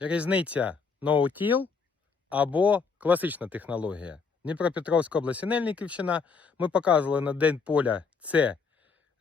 різниця no-till або класична технологія. Дніпропетровська область, Синельниківщина. Ми показували на День поля це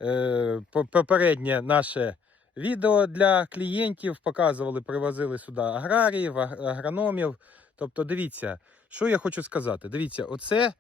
е, попереднє наше відео для клієнтів. Показували, привозили сюди аграріїв, агрономів. Тобто, дивіться, що я хочу сказати. Дивіться, оце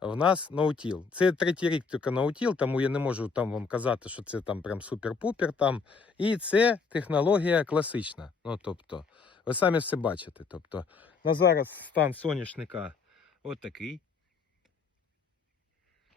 в нас ноутіл. Це третій рік тільки ноутіл, тому я не можу там вам казати, що це там прям супер-пупер там. І це технологія класична. Ну, тобто, ви самі все бачите. Тобто, на зараз стан соняшника отакий.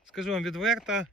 Скажу вам відверто,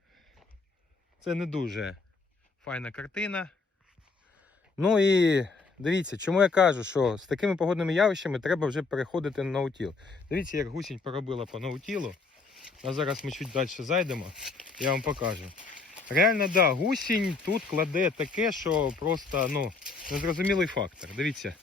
це не дуже файна картина. Ну і дивіться, чому я кажу, що з такими погодними явищами треба вже переходити на наутіл. Дивіться, як гусінь поробила по наутілу. А зараз ми чуть далі зайдемо, я вам покажу. Реально, да, гусінь тут кладе таке, що просто ну, незрозумілий фактор. Дивіться,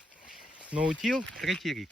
наутіл третій рік.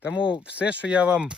Тому все, що я вам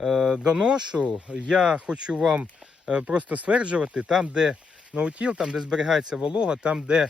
е, доношу, я хочу вам е, просто стверджувати, там, де наутіл, там, де зберігається волога, там, де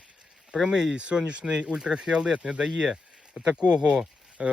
прямий сонячний ультрафіолет не дає такого е,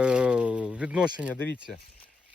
відношення, дивіться,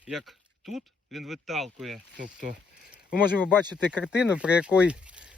як тут він виталкує. Тобто, ви можете побачити картину, при якій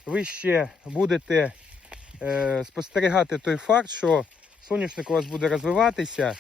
ви ще будете е, спостерігати той факт, що соняшник у вас буде розвиватися,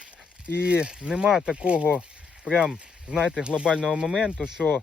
і нема такого прям, знаєте, глобального моменту, що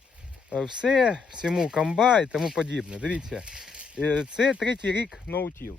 е, все, всьому камба і тому подібне. Дивіться, е, це третій рік ноутіл.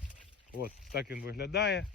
От так він виглядає.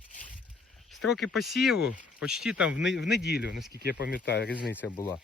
Строки посіву почти там в неділю, наскільки я пам'ятаю, різниця була.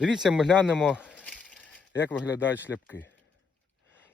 Дивіться, ми глянемо, як виглядають шляпки.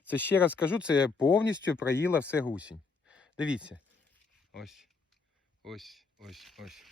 Це ще раз кажу, це повністю проїла все гусінь. Дивіться. Ось. Ось, ось, ось.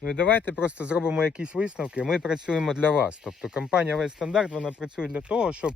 Ну і давайте просто зробимо якісь висновки. Ми працюємо для вас. Тобто компанія Весь Стандарт вона працює для того, щоб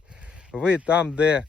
ви там, де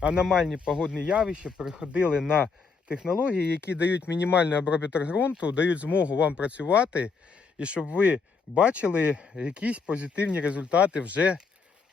аномальні погодні явища, переходили на технології, які дають мінімальний обробіток ґрунту, дають змогу вам працювати, і щоб ви бачили якісь позитивні результати вже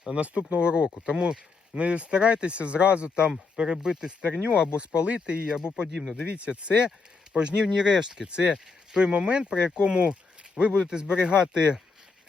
наступного року. Тому не старайтеся зразу там перебити стерню або спалити її, або подібне. Дивіться, це пожнівні рештки. Це той момент, при якому ви будете зберігати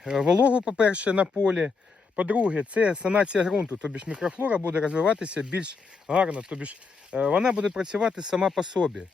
е, вологу, по-перше, на полі. По-друге, це санація ґрунту, тобі ж мікрофлора буде розвиватися більш гарно, тобі ж е, вона буде працювати сама по собі.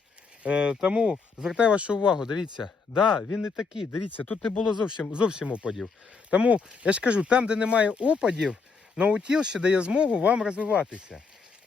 Е, Тому звертаю вашу увагу, дивіться, да, він не такий. Дивіться, тут не було зовсім, зовсім опадів. Тому я ж кажу, там, де немає опадів, наутіл ще дає змогу вам розвиватися.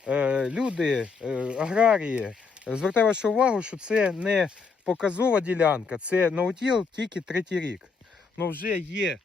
Е, Люди, е, аграрії, звертаю вашу увагу, що це не показова ділянка, це наутіл тільки третій рік. Ну вже є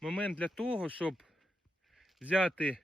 момент для того, щоб взяти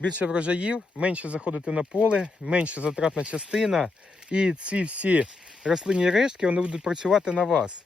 більше врожаїв, менше заходити на поле, менше затратна частина. І ці всі рослинні рештки вони будуть працювати на вас.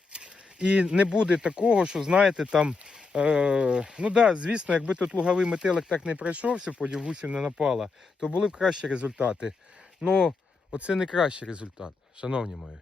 І не буде такого, що знаєте, там. Е, ну да, звісно, якби тут луговий метелик так не пройшовся, потім гусів не напала, то були б кращі результати. Ну, оце не кращий результат, шановні мої.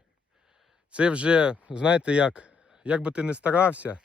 Це вже, знаєте, як, як би ти не старався,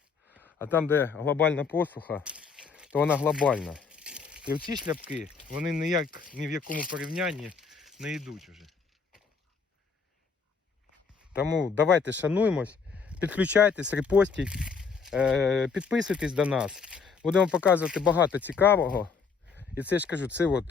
а там, де глобальна посуха, то вона глобальна. І оці шляпки, вони ніяк ні в якому порівнянні не йдуть вже. Тому давайте шануємось, підключайтесь, репостіть, підписуйтесь до нас. Будемо показувати багато цікавого. І це я ж кажу, це от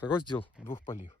розділ двох полів.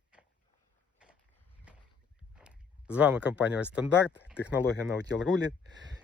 З вами компанія «Ось Стандарт, технологія Nautiel Рулі.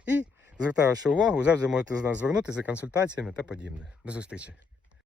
І звертаю вашу увагу, завжди можете з нас звернутися за консультаціями та подібне. До зустрічі!